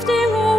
drifting